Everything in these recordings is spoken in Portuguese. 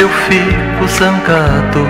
fico zangado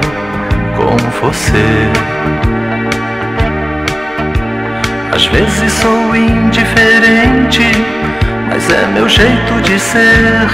com você. Às vezes sou indiferente, mas é meu jeito de ser.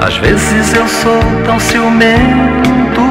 Às vezes eu sou tão ciumento,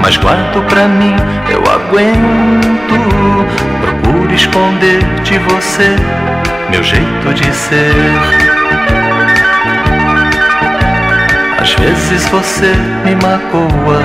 mas guardo pra mim, eu aguento. Procuro esconder de você meu jeito de ser. Às vezes você me magoa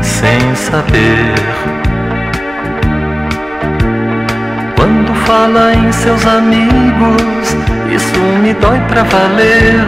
sem saber. Quando fala em seus amigos, isso me dói pra valer.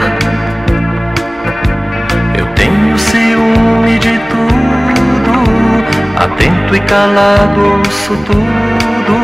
Eu tenho ciúme de tudo, atento e calado ouço tudo.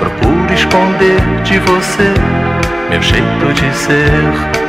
Procuro esconder de você meu jeito de ser.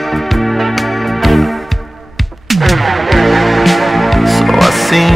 Assim,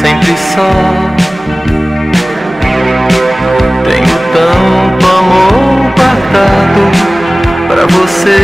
sempre só. Tenho tanto amor guardado pra você.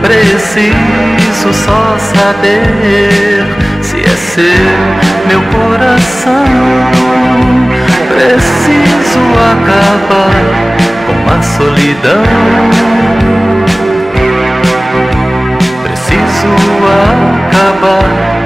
Preciso só saber se é seu meu coração. Preciso acabar com a solidão. Acabar com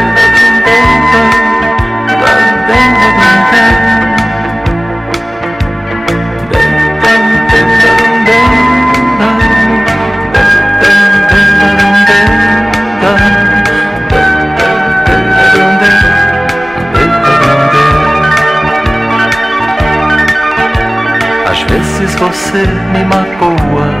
você me magoa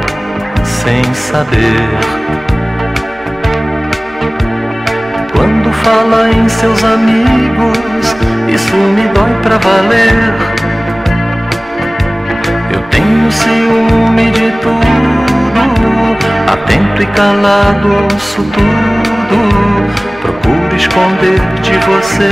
sem saber. Quando fala em seus amigos, isso me dói pra valer. Eu tenho ciúme de tudo, atento e calado ouço tudo. Procuro esconder de você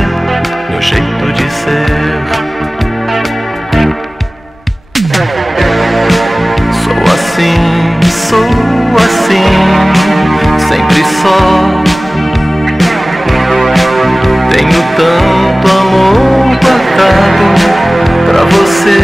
meu jeito de ser. Só. Tenho tanto amor guardado pra você.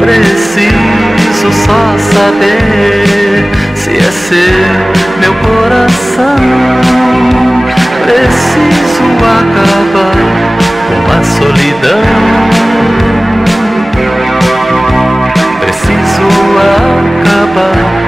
Preciso só saber se é seu meu coração. Preciso acabar com a solidão. acabar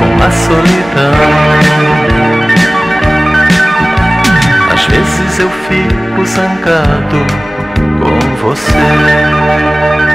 com a solidão. Às vezes eu fico zangado com você.